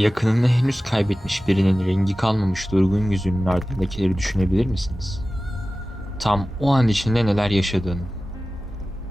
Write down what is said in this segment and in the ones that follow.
Yakınını henüz kaybetmiş birinin rengi kalmamış durgun yüzünün ardındakileri düşünebilir misiniz? Tam o an içinde neler yaşadığını.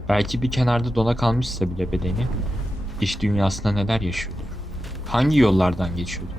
Belki bir kenarda dona kalmışsa bile bedeni, iç dünyasında neler yaşıyordur. Hangi yollardan geçiyordur.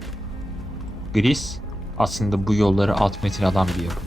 Gris aslında bu yolları alt metre alan bir yapı.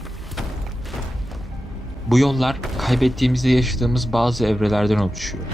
Bu yollar kaybettiğimizde yaşadığımız bazı evrelerden oluşuyor.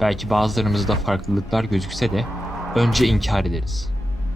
Belki bazılarımızda farklılıklar gözükse de önce inkar ederiz.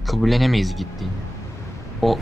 Kabullenemeyiz gittiğini. O,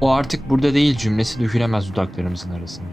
o artık burada değil cümlesi dökülemez dudaklarımızın arasında.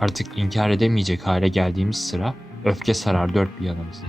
Artık inkar edemeyecek hale geldiğimiz sıra öfke sarar dört bir yanımızı.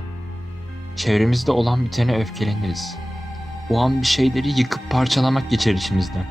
Çevremizde olan bitene öfkeleniriz. O an bir şeyleri yıkıp parçalamak geçer içimizden.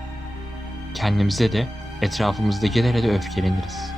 Kendimize de etrafımızdakilere de öfkeleniriz.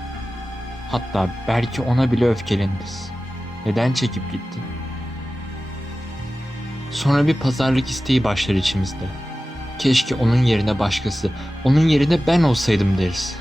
Hatta belki ona bile öfkeleniriz. Neden çekip gittin? Sonra bir pazarlık isteği başlar içimizde. Keşke onun yerine başkası, onun yerine ben olsaydım deriz.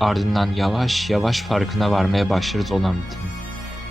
Ardından yavaş yavaş farkına varmaya başlarız olan biteni.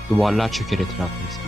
Duvarlar çöker etrafımıza.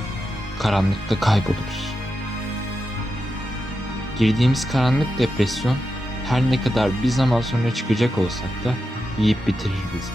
Karanlıkta kayboluruz. Girdiğimiz karanlık depresyon her ne kadar bir zaman sonra çıkacak olsak da yiyip bitirir bizi.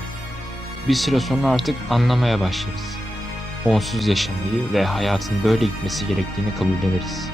Bir süre sonra artık anlamaya başlarız. Onsuz yaşamayı ve hayatın böyle gitmesi gerektiğini kabulleniriz.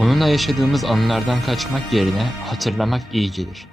Onunla yaşadığımız anılardan kaçmak yerine hatırlamak iyi gelir.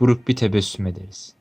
Buruk bir tebessüm ederiz.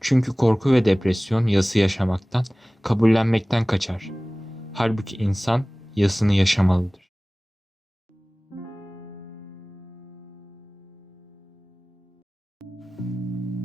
Çünkü korku ve depresyon yası yaşamaktan, kabullenmekten kaçar. Halbuki insan yasını yaşamalıdır.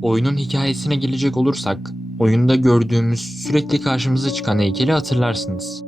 Oyunun hikayesine gelecek olursak, oyunda gördüğümüz sürekli karşımıza çıkan heykeli hatırlarsınız.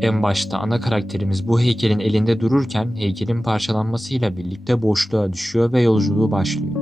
En başta ana karakterimiz bu heykelin elinde dururken heykelin parçalanmasıyla birlikte boşluğa düşüyor ve yolculuğu başlıyor.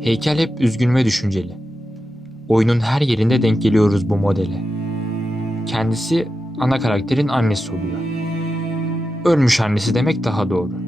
Heykel hep üzgün ve düşünceli. Oyunun her yerinde denk geliyoruz bu modele. Kendisi ana karakterin annesi oluyor. Ölmüş annesi demek daha doğru.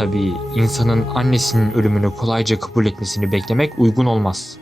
Tabii insanın annesinin ölümünü kolayca kabul etmesini beklemek uygun olmaz.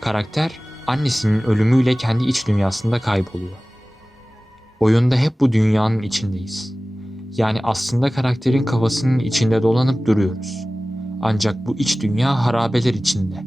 Karakter annesinin ölümüyle kendi iç dünyasında kayboluyor. Oyunda hep bu dünyanın içindeyiz. Yani aslında karakterin kafasının içinde dolanıp duruyoruz. Ancak bu iç dünya harabeler içinde.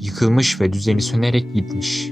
Yıkılmış ve düzeni sönerek gitmiş.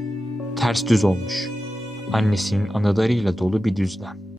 Ters düz olmuş. Annesinin anılarıyla dolu bir düzlem.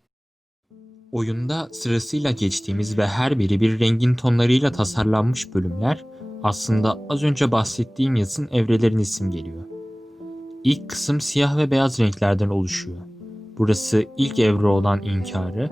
Oyunda sırasıyla geçtiğimiz ve her biri bir rengin tonlarıyla tasarlanmış bölümler aslında az önce bahsettiğim yazın evrelerini simgeliyor. İlk kısım siyah ve beyaz renklerden oluşuyor. Burası ilk evre olan inkarı,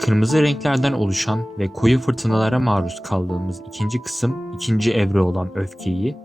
kırmızı renklerden oluşan ve koyu fırtınalara maruz kaldığımız ikinci kısım ikinci evre olan öfkeyi,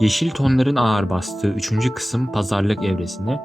yeşil tonların ağır bastığı üçüncü kısım pazarlık evresine,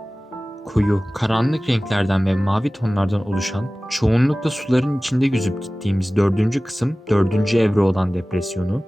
koyu, karanlık renklerden ve mavi tonlardan oluşan, çoğunlukla suların içinde yüzüp gittiğimiz dördüncü kısım dördüncü evre olan depresyonu,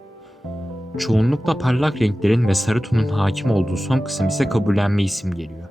çoğunlukla parlak renklerin ve sarı tonun hakim olduğu son kısım ise kabullenme isim geliyor.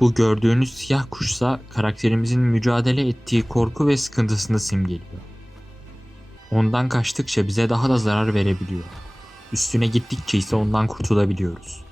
Bu gördüğünüz siyah kuşsa karakterimizin mücadele ettiği korku ve sıkıntısını simgeliyor. Ondan kaçtıkça bize daha da zarar verebiliyor. Üstüne gittikçe ise ondan kurtulabiliyoruz.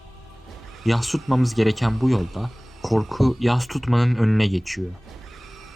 Yas tutmamız gereken bu yolda korku yas tutmanın önüne geçiyor.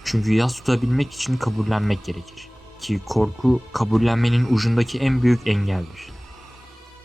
Çünkü yas tutabilmek için kabullenmek gerekir. Ki korku kabullenmenin ucundaki en büyük engeldir.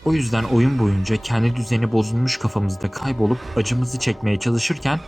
O yüzden oyun boyunca kendi düzeni bozulmuş kafamızda kaybolup acımızı çekmeye çalışırken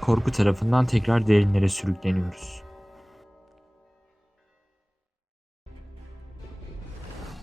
korku tarafından tekrar derinlere sürükleniyoruz.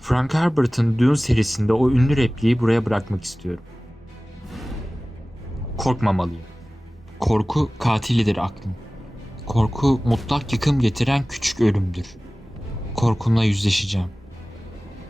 Frank Herbert'ın Dune serisinde o ünlü repliği buraya bırakmak istiyorum. Korkmamalıyım. Korku katilidir aklın. Korku mutlak yıkım getiren küçük ölümdür. Korkumla yüzleşeceğim.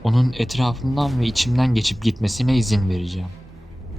Onun etrafından ve içimden geçip gitmesine izin vereceğim.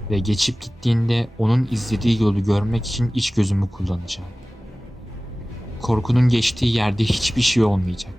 Ve geçip gittiğinde onun izlediği yolu görmek için iç gözümü kullanacağım. Korkunun geçtiği yerde hiçbir şey olmayacak.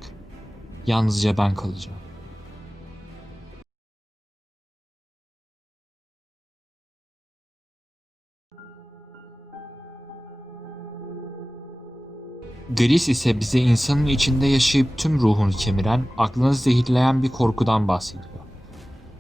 Yalnızca ben kalacağım. Gris ise bize insanın içinde yaşayıp tüm ruhunu kemiren, aklını zehirleyen bir korkudan bahsediyor.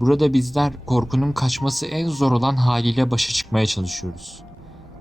Burada bizler korkunun kaçması en zor olan haliyle başa çıkmaya çalışıyoruz.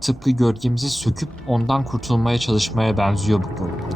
Tıpkı gölgemizi söküp ondan kurtulmaya çalışmaya benziyor bu korku.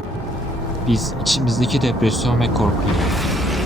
Biz içimizdeki depresyon ve korkuyla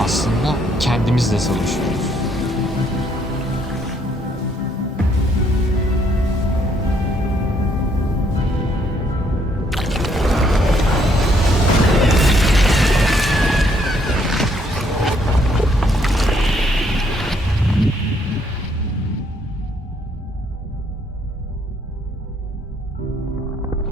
aslında kendimizle savaşıyoruz.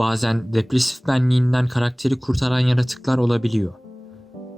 Bazen depresif benliğinden karakteri kurtaran yaratıklar olabiliyor.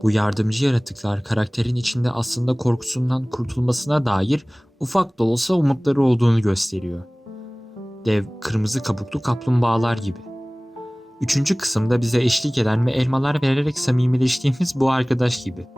Bu yardımcı yaratıklar karakterin içinde aslında korkusundan kurtulmasına dair ufak da olsa umutları olduğunu gösteriyor. Dev kırmızı kabuklu kaplumbağalar gibi. Üçüncü kısımda bize eşlik eden ve elmalar vererek samimileştiğimiz bu arkadaş gibi.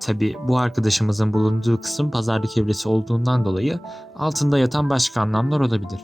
Tabi bu arkadaşımızın bulunduğu kısım pazarlık evresi olduğundan dolayı altında yatan başka anlamlar olabilir.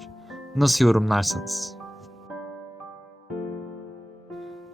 Nasıl yorumlarsanız.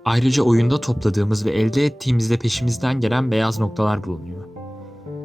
Ayrıca oyunda topladığımız ve elde ettiğimizde peşimizden gelen beyaz noktalar bulunuyor.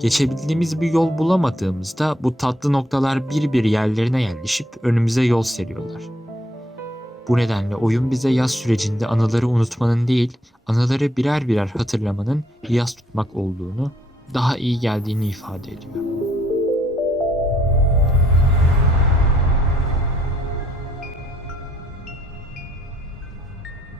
Geçebildiğimiz bir yol bulamadığımızda bu tatlı noktalar bir bir yerlerine yerleşip önümüze yol seriyorlar. Bu nedenle oyun bize yaz sürecinde anıları unutmanın değil, anıları birer birer hatırlamanın yaz tutmak olduğunu, daha iyi geldiğini ifade ediyor.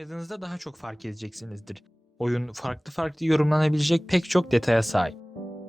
Oynadığınızda daha çok fark edeceksinizdir. Oyun farklı farklı yorumlanabilecek pek çok detaya sahip.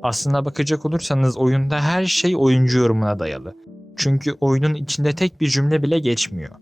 Aslında bakacak olursanız oyunda her şey oyuncu yorumuna dayalı. Çünkü oyunun içinde tek bir cümle bile geçmiyor.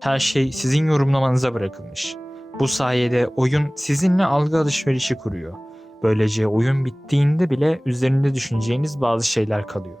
Her şey sizin yorumlamanıza bırakılmış. Bu sayede oyun sizinle algı alışverişi kuruyor. Böylece oyun bittiğinde bile üzerinde düşüneceğiniz bazı şeyler kalıyor.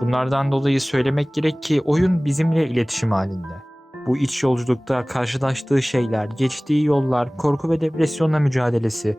Bunlardan dolayı söylemek gerek ki oyun bizimle iletişim halinde. Bu iç yolculukta karşılaştığı şeyler, geçtiği yollar, korku ve depresyonla mücadelesi.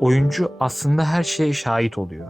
Oyuncu aslında her şeye şahit oluyor.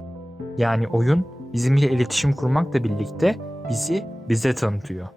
Yani oyun bizimle iletişim kurmakla birlikte bizi bize tanıtıyor.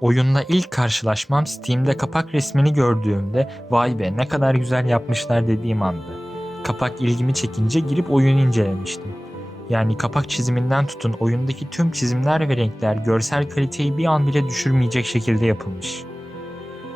Oyunla ilk karşılaşmam Steam'de kapak resmini gördüğümde vay be ne kadar güzel yapmışlar dediğim andı. Kapak ilgimi çekince girip oyunu incelemiştim. Yani kapak çiziminden tutun oyundaki tüm çizimler ve renkler görsel kaliteyi bir an bile düşürmeyecek şekilde yapılmış.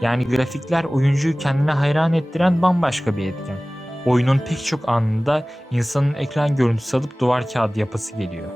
Yani grafikler oyuncuyu kendine hayran ettiren bambaşka bir etken. Oyunun pek çok anında insanın ekran görüntüsü alıp duvar kağıdı yapası geliyor.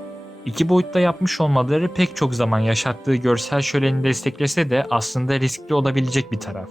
İki boyutta yapmış olmaları pek çok zaman yaşattığı görsel şöleni desteklese de aslında riskli olabilecek bir taraf.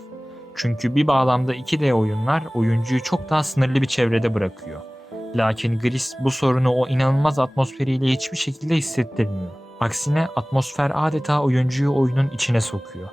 Çünkü bir bağlamda 2D oyunlar oyuncuyu çok daha sınırlı bir çevrede bırakıyor. Lakin Gris bu sorunu o inanılmaz atmosferiyle hiçbir şekilde hissettirmiyor. Aksine atmosfer adeta oyuncuyu oyunun içine sokuyor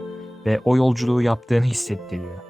ve o yolculuğu yaptığını hissettiriyor.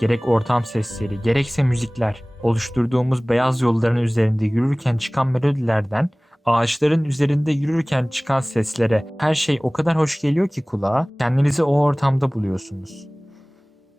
Gerek ortam sesleri, gerekse müzikler, oluşturduğumuz beyaz yolların üzerinde yürürken çıkan melodilerden ağaçların üzerinde yürürken çıkan seslere her şey o kadar hoş geliyor ki kulağa, kendinizi o ortamda buluyorsunuz.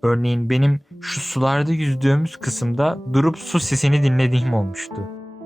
Örneğin benim şu sularda yüzdüğümüz kısımda durup su sesini dinlediğim olmuştu.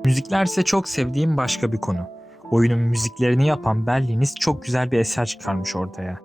Müzikler ise çok sevdiğim başka bir konu. Oyunun müziklerini yapan Berliniz çok güzel bir eser çıkarmış ortaya.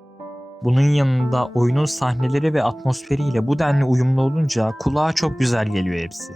Bunun yanında oyunun sahneleri ve atmosferiyle bu denli uyumlu olunca kulağa çok güzel geliyor hepsi.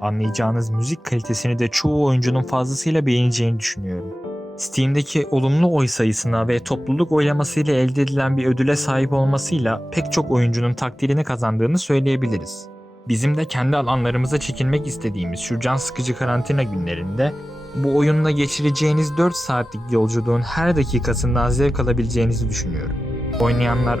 Anlayacağınız müzik kalitesini de çoğu oyuncunun fazlasıyla beğeneceğini düşünüyorum. Steam'deki olumlu oy sayısına ve topluluk oylamasıyla elde edilen bir ödüle sahip olmasıyla pek çok oyuncunun takdirini kazandığını söyleyebiliriz. Bizim de kendi alanlarımıza çekilmek istediğimiz şu can sıkıcı karantina günlerinde bu oyunla geçireceğiniz 4 saatlik yolculuğun her dakikasından zevk alabileceğinizi düşünüyorum. Oynayanlar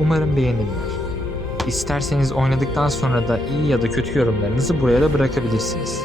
umarım beğenirler. İsterseniz oynadıktan sonra da iyi ya da kötü yorumlarınızı buraya da bırakabilirsiniz.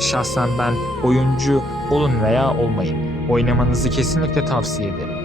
Şahsen ben oyuncu olun veya olmayın. Oynamanızı kesinlikle tavsiye ederim.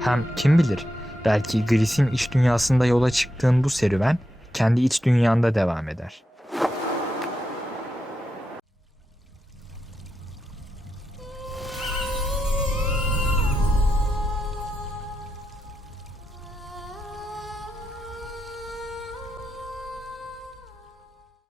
Hem kim bilir belki Gris'in iç dünyasında yola çıktığın bu serüven kendi iç dünyanda devam eder.